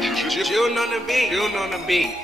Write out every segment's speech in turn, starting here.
June on the beat. June on the beat.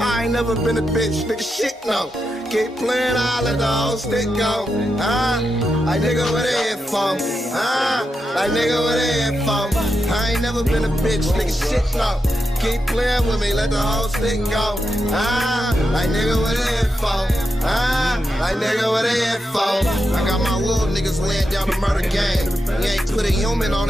I ain't never been a bitch, nigga shit no. Keep playing, let the whole stick go. Huh? Like nigga, what here for? Huh? Like nigga, what here for? I ain't never been a bitch, nigga shit no. Keep playing with me, let the whole stick go. Ah, like nigga, what here for? Ah, like nigga, what they here for? I got my little niggas laying down the murder game. We ain't put a human on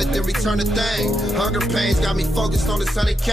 it, then return the thing. Hunger pains got me focused on the sunny K.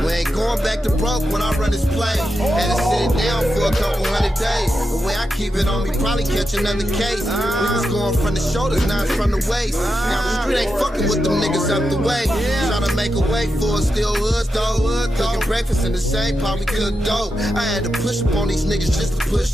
We ain't going back to broke when I run this play. Had to sit it down for a couple hundred days. The way I keep it on me, probably catch another case. Was going from the shoulders, now it's from the waist. Now the street ain't fucking with them niggas up the way. Tryna make a way for it, still hoods though. Cooking breakfast in the same pot we cook dough. I had to push up on these niggas just to push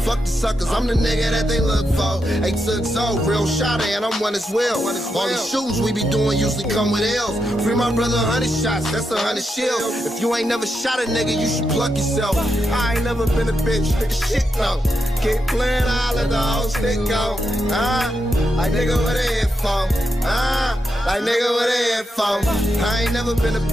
Fuck the suckers, I'm the nigga that they look for. They took so real shot and I'm one as well. All these shootings we be doing usually come with L's. Free my brother a hundred shots, that's a hundred shields. If you ain't never shot a nigga, you should pluck yourself. I ain't never been a bitch, nigga shit no. Keep playing, I let the whole stick go. Ah, like nigga, with here for? Ah, like nigga, what here for? I ain't never been a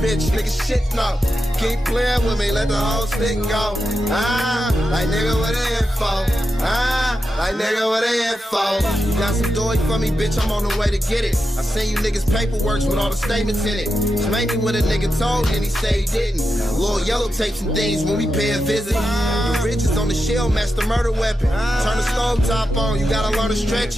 bitch, nigga shit no. Keep playing with me, let the whole stick go. Ah, like nigga, what here for? Ah, like nigga, what they here for? Got some doy for me, bitch, I'm on the way to get it. I send you niggas paperworks with all the statements in it. It's mainly what a nigga told and he said he didn't. Lil Yellow takes some things when we pay a visit. The riches on the shell match the murder weapon. Turn the stove top on, you gotta learn to stretch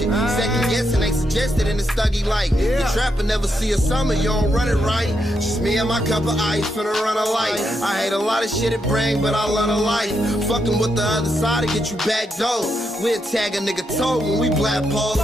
it. Second guessing ain't suggested in the stuggy light. The trapper never see a summer, you don't run it right. Just me and my cup of ice finna run a light. I hate a lot of shit it bring, but I love a life. Fucking with the other side to get you back door. We'll tag a nigga toe when we black pole.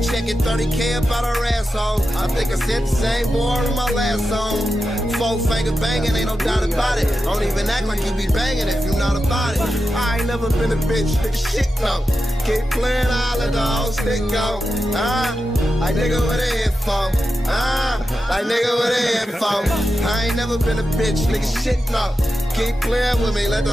Checking 30k up out our asshole. I think I said the same word on my last song. Four finger banging, ain't no doubt about it. Don't even act like you be banging if you not about it. I ain't never been a bitch, nigga shit no. Keep playing, I let the whole stick go. Ah, like nigga, they here for? Ah, like nigga, they here for? I ain't never been a bitch, nigga shit no. Keep playing with me, let the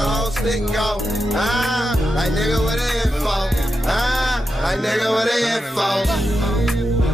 whole stick go. Ah, like nigga, they here for? Ah, like nigga, what they here for?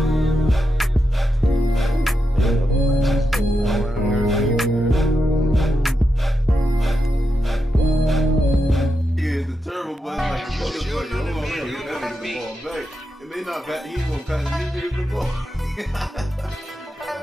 Yeah, the turbo button like a motherfucker. I'm gonna You get know that the nigga beat. the ball back. And they not back. He ain't gonna pass these niggas the ball. Nah,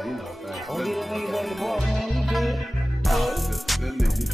he not fast. Don't get a nigga back the ball, man. We good. That, that nigga,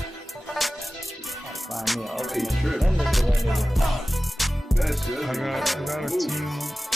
Find me an open Hey, one. trip. That nigga, that nigga. that shit. I got, I got a team.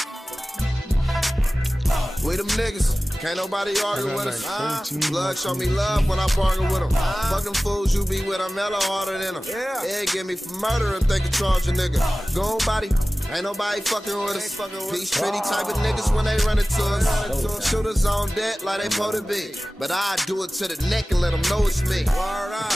We them niggas. Can't nobody argue with us. like Ah, 14 blood show me love when I bargain with them. Fucking fools you be with, I'm hella harder than them. Yeah. yeah, get me for murder if they can charge a nigga. Go on, body. Ain't nobody fucking with us. Peace treaty type of niggas when they run into us. Shooters on deck like they supposed to be. But I do it to the neck and let them know it's me.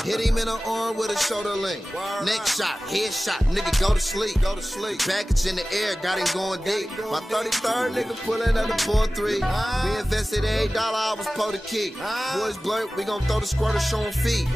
Hit him in the arm with a shoulder link. Neck shot, head shot, nigga go to sleep. Go to sleep. Package in the air, got him going deep. My 33rd nigga pulling at the 4-3. We invested $8, I was po the key. Boys blurt, we gon' throw the squirter showing feet.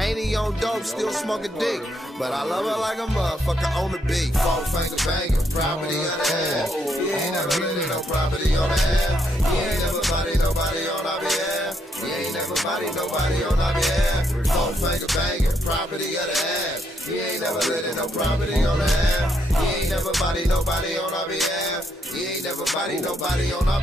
Ain't he on dope, still smoking dick. But I love her like a motherfucker on the beat. Four finger banging, property on the ass. You ain't never living no property on the ass. You ain't never body nobody on our behalf. You ain't never body nobody on our behalf. Four finger banging, property of the ass. You ain't never living no property on the ass. You ain't never body nobody on our behalf. You ain't never body nobody on our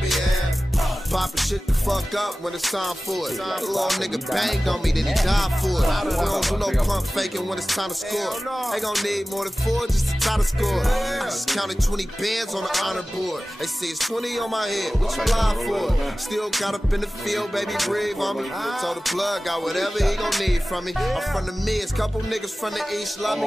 behalf. Poppin' shit the fuck up when it's time for it. The little nigga banged on me, then he died for it. We don't do no pump faking when it's time to score. They gon' need more than four just to tie the score. I just counted 20 bands on the honor board. They say it's 20 on my head. What you blind for? Still got up in the field, baby, breathe on me. Told the plug, got whatever he gon' need from me. I'm from the mids, couple niggas from the east love me.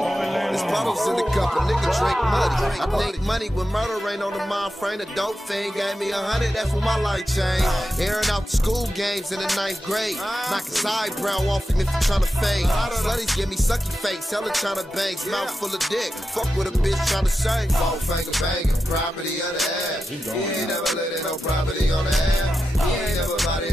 There's bottles in the cup, a nigga drink muddy. I think money with murder ain't on the mind frame. The dope thing gave me a hundred, that's when my life changed. Airing out the school games in the ninth grade. Knocking side brow off him if you tryna fade. Slutties give me sucky face, hella tryna bangs, mouth full of dick. Fuck with a bitch tryna say. Four finger banging, property of the ass. You ain't never letting no property on the ass. You ain't never body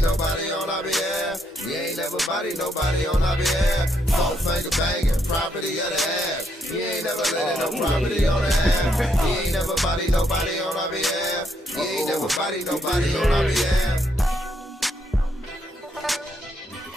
nobody on our behalf. You ain't never body nobody on our behalf. Four finger banging, property of the ass. You ain't never letting no oh, property on the ass. You ain't never body nobody on our behalf. You ain't never body nobody on our behalf.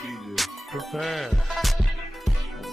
PJ. prepared.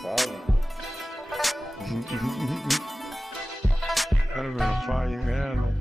No. That'd have been a fire animal.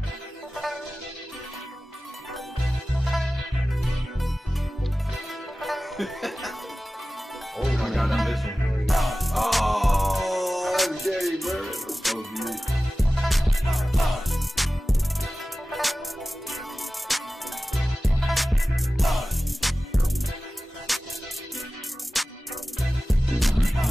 Oh, my god, I got that this one. Oh, that's gay,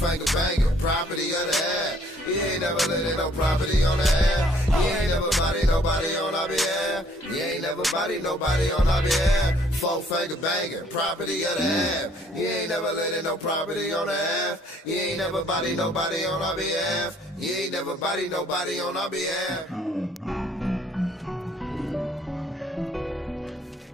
finger banger, property of the air. He ain't never letting no property on the air. He ain't never body nobody on our behalf. He ain't never body nobody on our behalf. Four finger banger, property of the air. He ain't never letting no property on the air. He ain't never body nobody on our behalf. He ain't never body nobody on our behalf. Mm.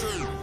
Street.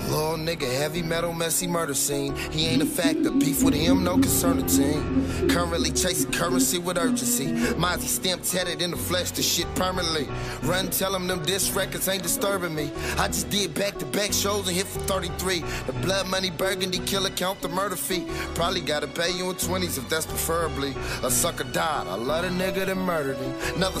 Little nigga, heavy metal, messy murder scene. He ain't a factor, beef with him, no concern to team. Currently chasing currency with urgency. Mozzy stamp tatted in the flesh, the shit permanently. Run, tell him them diss records ain't disturbing me. I just did back to back shows and hit for 33. The blood money burgundy killer count the murder fee. Probably gotta pay you in 20s if that's preferably. A sucker died, I love the nigga that murdered him. Another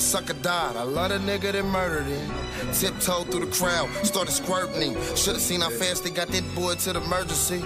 sucker died, I love the nigga that murdered him. Tiptoed through the crowd, started squirting him. Should've seen how fast they got that boy to the emergency.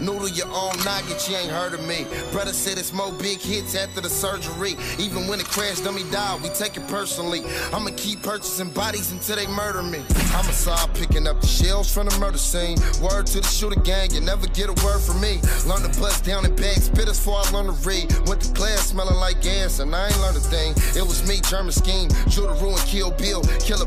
Noodle your own nugget, you ain't heard of me. Brother said it's more big hits after the surgery. Even when it crashed, dummy died, we take it personally. I'ma keep purchasing bodies until they murder me. I'ma start picking up the shells from the murder scene. Word to the shooter gang, you never get a word from me. Learn to bust down in bags, spit as far I learn to read. Went to class smelling like gas, and I ain't learned a thing. It was me, German scheme. Shooter ruin, kill Bill. Killer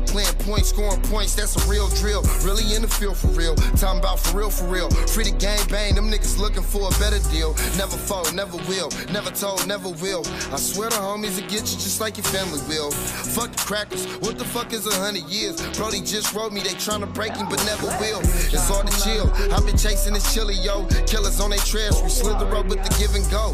playing points, scoring points, that's a real drill. Really in the field for real. Talking about for real, for real. Free the gang bang, them niggas looking for a better deal. Never fold, never will. Never told, never will. I swear the homies will get you just like your family will. Fuck the crackers, what the fuck is a hundred years? Brody just wrote me, they tryna break him, but never will. It's hard to chill. I've been chasing this chili, yo. Killers on their trash, we slither up with the give and go.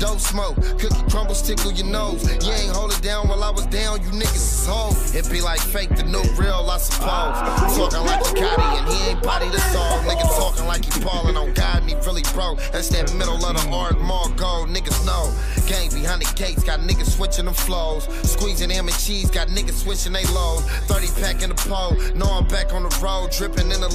Dope smoke, cookie crumbles tickle your nose. You ain't hold it down while I was down, you niggas is home. It be like fake the new real, I suppose. Talking like Gotti and he ain't body the song. Nigga talking like he ballin' on God he really broke. That's that middle of the art, more gold, niggas know. Gang behind the gates, got niggas switching them flows. Squeezing ham and cheese, got niggas switching they lows. 30 pack in the pole, know I'm back on the road. Dripping in the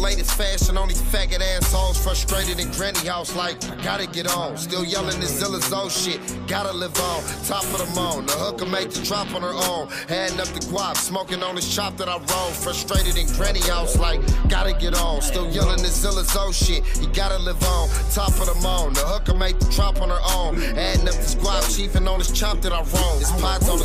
latest fashion on these faggot assholes. Frustrated in granny house, like, I gotta get on. Still yelling this Zilla Zo shit, gotta live on. Top of the moan, the hooker make the drop on her own. Adding up the guap, smoking on this chop that I roll. Frustrated in granny house, like, gotta get on. Still yelling this Zilla Zo shit, you gotta live on. Top of the moan, the hooker make the drop on her own. Adding up this guap, chiefing on this chop that I roll. This pot's on the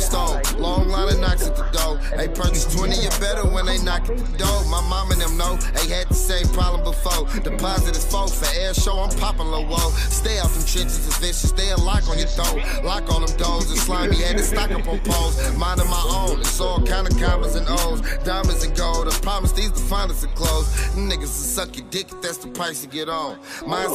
stove, long line of knocks at the door. They purchase 20 or better when they knock at the door. My mom and them know they had the same problem before. Deposit is full for air show, I'm popping low whoa. Stay out them trenches, it's vicious. Stay a lock on your throat. Lock on them doors and slimy had to stock up on poles. Mine of my own, it's all kind of commas and O's. Diamonds and gold, I promise these the finest of clothes. Niggas will suck your dick if that's the price to get on. Mine's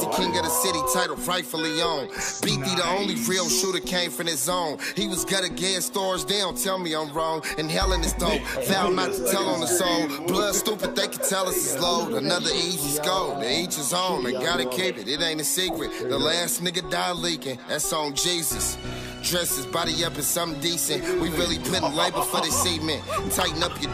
the king of the city, title rightfully owned. BD, the only real shooter, came from his zone. He was gutta gas stores, they don't tell me I'm wrong. And hell in this dope, vow not to tell on the soul. Blood stupid, they can tell us it's low. Another easy score, to each is own. They gotta keep it, it ain't a secret. The last nigga died leaking, that's on Jesus. Dress his body up in something decent. We really putting labor for the cement. Tighten up your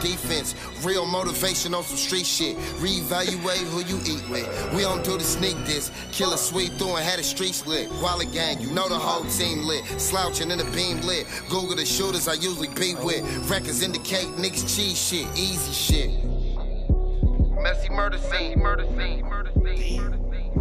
defense. Real motivation on some street shit. Reevaluate who you eat with. We don't do the sneak this. Kill a sweep through and had the streets lit. Wallet gang, you know the whole team lit. Slouching in the beam lit. Google the shooters I usually be with. Records indicate niggas cheese shit. Easy shit. Messy murder scene. Murder scene. Murder scene. Murder scene.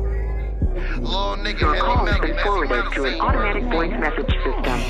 Little nigga, Your call has been forwarded to an automatic voice message system.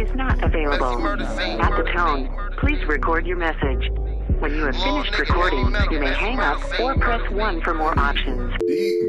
Is not available. Murder scene, At the tone, please record your message. When you have finished recording, you may hang up or press 1 for more options. Deep.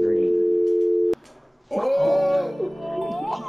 Green. Oh!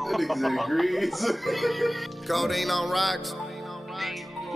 That nigga said greens. Codeine on rocks.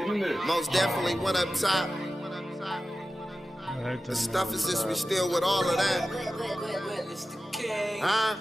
Get in there. Most definitely went up top. The stuff is this, we still with all of that. Huh?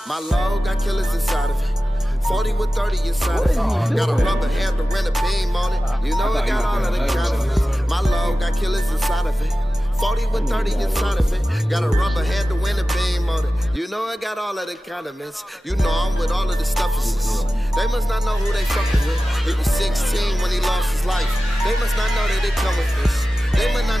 My low got killers inside of it. 40 with 30 inside of it. Got a rubber handle and a beam on it. You know it got all of the condiments. My low got killers inside of it. 40 with 30 inside of it. Got a rubber handle and a beam on it. You know I got all of the condiments. You know I'm with all of the stuffers. They must not know who they fucking with. He was 16 when he lost his life. They must not know that they come with this. They might not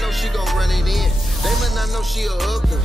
know she gon' run it in. They might not know she a hooker.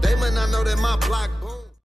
They might not know that my block.